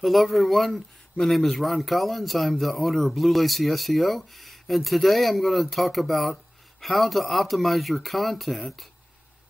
Hello, everyone. My name is Ron Collins. I'm the owner of Blue Lacy SEO, and today I'm going to talk about how to optimize your content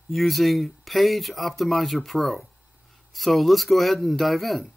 using Page Optimizer Pro. So let's go ahead and dive in.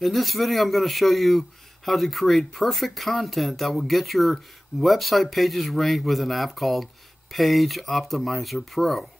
In this video, I'm going to show you how to create perfect content that will get your website pages ranked with an app called Page Optimizer Pro.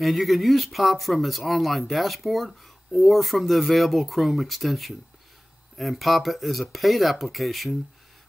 And you can use POP from its online dashboard or from the available Chrome extension. And POP is a paid application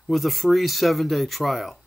with a free seven day trial.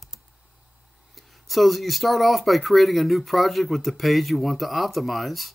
So you start off by creating a new project with the page you want to optimize.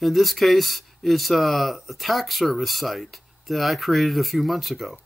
In this case, it's a tax service site that I created a few months ago.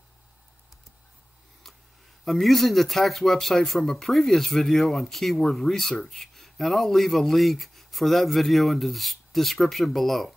I'm using the tax website from a previous video on keyword research, and I'll leave a link for that video in the description below.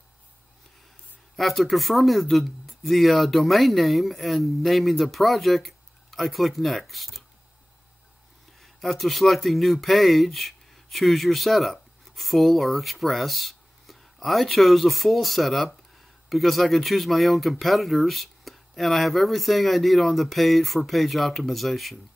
After confirming the, the uh, domain name and naming the project, I click Next. After selecting New Page, choose your setup, Full or Express. I chose a full setup because I can choose my own competitors and I have everything I need on the page for page optimization.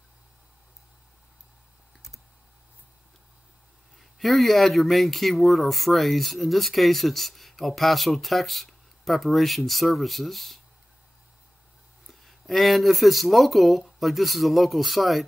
Here you add your main keyword or phrase. In this case, it's El Paso Tax Preparation Services. And if it's local, like this is a local site,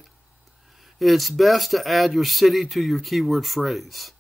it's best to add your city to your keyword phrase.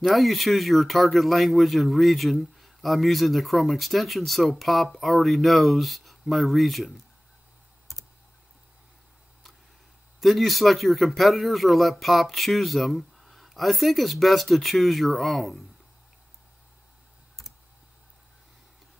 Now you choose your target language and region I'm using the Chrome extension so POP already knows my region. Then you select your competitors or let POP choose them. I think it's best to choose your own.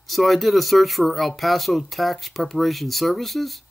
So I did a search for El Paso Tax Preparation Services.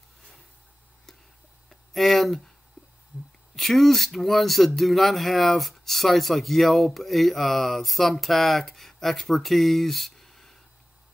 And choose ones that do not have sites like Yelp, uh, Thumbtack, Expertise.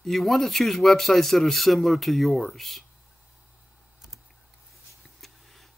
You want to choose websites that are similar to yours.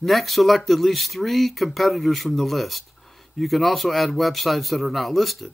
Next, select at least three competitors from the list. You can also add websites that are not listed.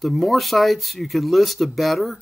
The more sites you can list, the better.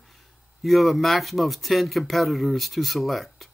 You have a maximum of 10 competitors to select.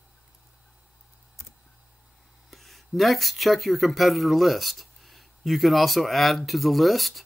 Next, check your competitor list. You can also add to the list.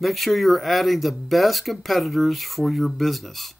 Make sure you're adding the best competitors for your business.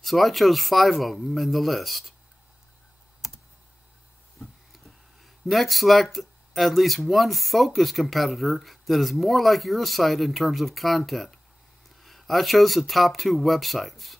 So I chose five of them in the list. Next, select at least one focus competitor that is more like your site in terms of content. I chose the top two websites.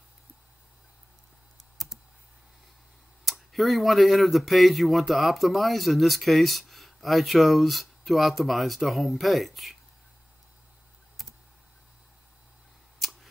Here you want to enter the page you want to optimize. In this case, I chose to optimize the home page.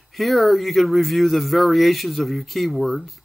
Here you can review the variations of your keywords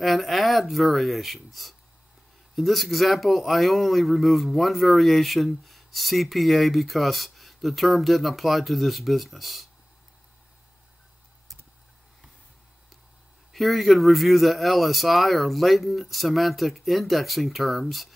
and add variations. In this example, I only removed one variation, CPA, because the term didn't apply to this business. Here you can review the LSI or latent semantic indexing terms.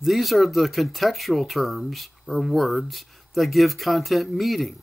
These are the contextual terms or words that give content meaning.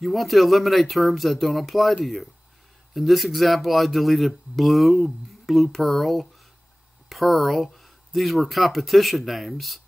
You want to eliminate terms that don't apply to you. In this example, I deleted blue, blue pearl, pearl. These were competition names.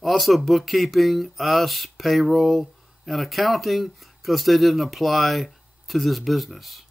Also, bookkeeping, us, payroll, and accounting because they didn't apply to this business.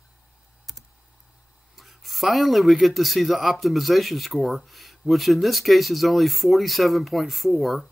Finally, we get to see the optimization score, which in this case is only 47.4.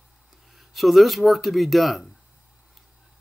So there's work to be done.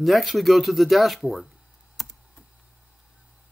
Next, we go to the dashboard.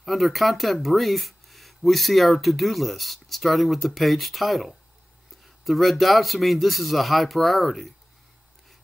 Under Content Brief, we see our to-do list, starting with the page title. The red dots mean this is a high priority.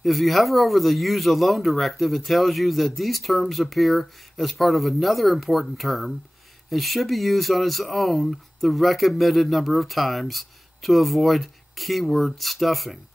If you hover over the Use Alone directive, it tells you that these terms appear as part of another important term and should be used on its own the recommended number of times to avoid keyword stuffing.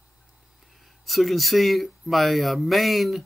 So you can see my uh, main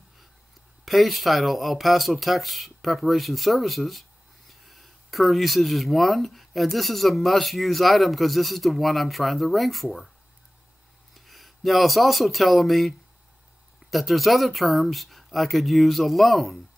page title, El Paso Tax Preparation Services. Current usage is 1, and this is a must-use item because this is the one I'm trying to rank for. Now it's also telling me that there's other terms I could use alone,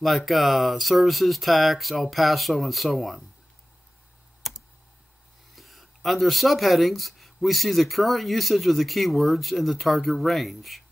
like uh, services, tax, El Paso, and so on. Under subheadings, we see the current usage of the keywords in the target range.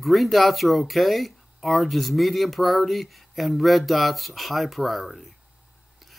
Green dots are okay, orange is medium priority, and red dots high priority.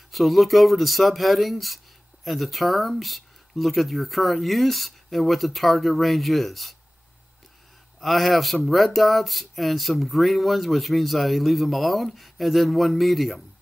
So look over the subheadings and the terms, look at your current use and what the target range is. I have some red dots and some green ones, which means I leave them alone, and then one medium.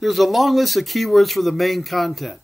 There's a long list of keywords for the main content.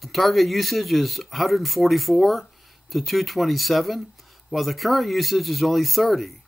The target usage is 144 to 227, while the current usage is only 30.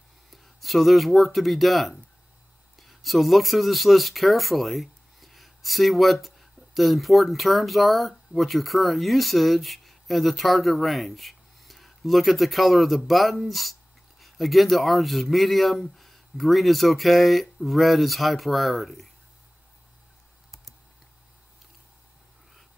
So there's work to be done. So look through this list carefully, see what the important terms are, what your current usage, and the target range. Look at the color of the buttons. Again, the orange is medium, green is okay, red is high priority.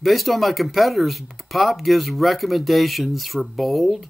Based on my competitors, POP gives recommendations for bold,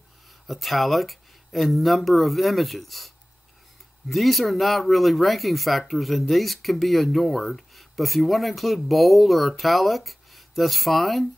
italic, and number of images. These are not really ranking factors and these can be ignored, but if you want to include bold or italic, that's fine,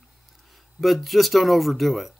but just don't overdo it.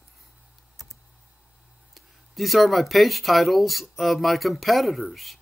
These are my page titles of my competitors.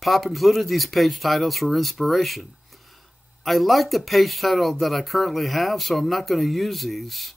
POP included these page titles for inspiration. I like the page title that I currently have, so I'm not going to use these.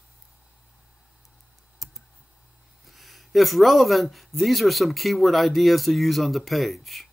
If relevant, these are some keyword ideas to use on the page.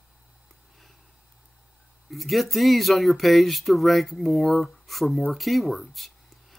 Get these on your page to rank more for more keywords.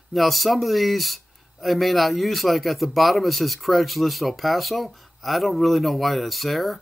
Now, some of these I may not use, like at the bottom it says Craigslist El Paso. I don't really know why that's there.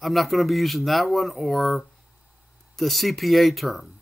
I'm not going to be using that one or the CPA term.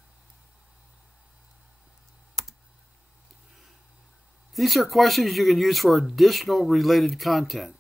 These are questions you can use for additional related content.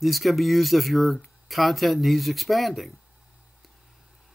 These can be used if your content needs expanding.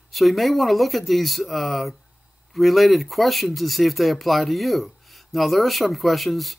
So you may want to look at these uh, related questions to see if they apply to you. Now, there are some questions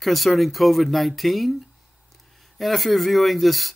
concerning COVID 19. And if you're viewing this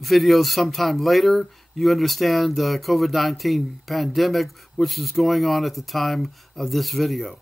video sometime later, you understand the COVID 19 pandemic, which is going on at the time of this video.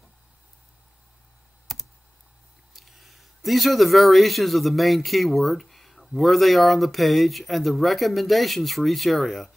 These are the variations of the main keyword, where they are on the page, and the recommendations for each area.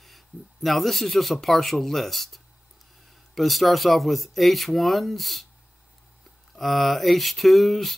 Now, this is just a partial list, but it starts off with H1s, uh, H2s,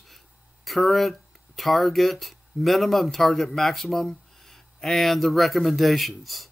current, target, minimum, target, maximum, and the recommendations.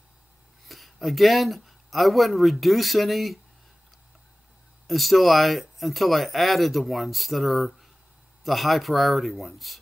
Again, I wouldn't reduce any until I until I added the ones that are the high priority ones.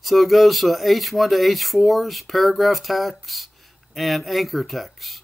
So it goes to H1 to H4s, paragraph text, and anchor text.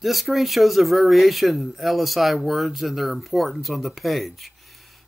This screen shows the variation in LSI words and their importance on the page.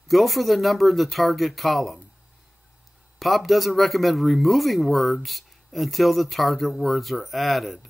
Go for the number in the target column. POP doesn't recommend removing words until the target words are added.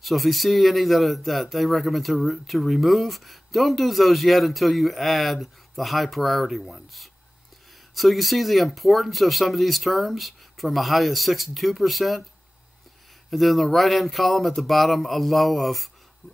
So if you see any that, uh, that they recommend to, to remove, don't do those yet until you add the high priority ones. So you see the importance of some of these terms from a high of 62%, and then the right hand column at the bottom, a low of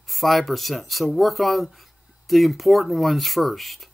5%. So work on the important ones first.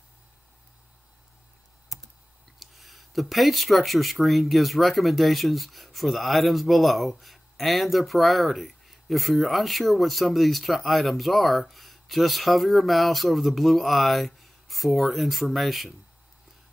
The page structure screen gives recommendations for the items below and their priority. If you're unsure what some of these items are, just hover your mouse over the blue eye for information.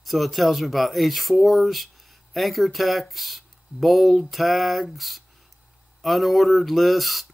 So it tells me about H4s, anchor text, bold tags, unordered lists,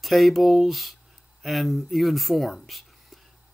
tables, and even forms.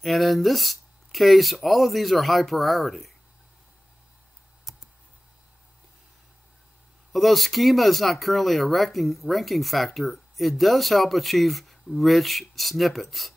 And in this case, all of these are high priority. Although schema is not currently a ranking, factor, it does help achieve rich snippets.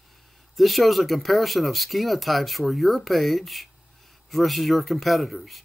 This shows a comparison of schema types for your page versus your competitors.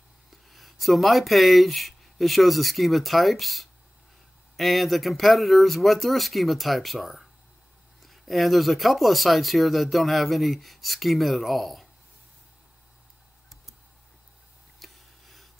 So my page, it shows the schema types and the competitors, what their schema types are. And there's a couple of sites here that don't have any schema at all.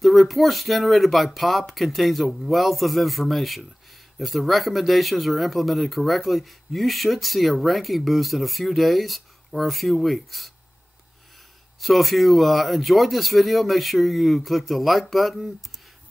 The reports generated by POP contains a wealth of information. If the recommendations are implemented correctly, you should see a ranking boost in a few days or a few weeks. So if you uh, enjoyed this video, make sure you click the like button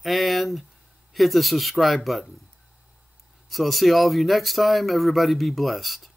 and hit the subscribe button. So I'll see all of you next time. Everybody be blessed.